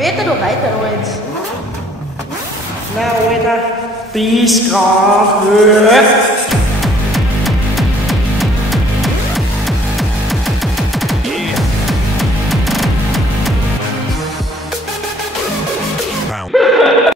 beter und Now als. Na, Alter, bis grad.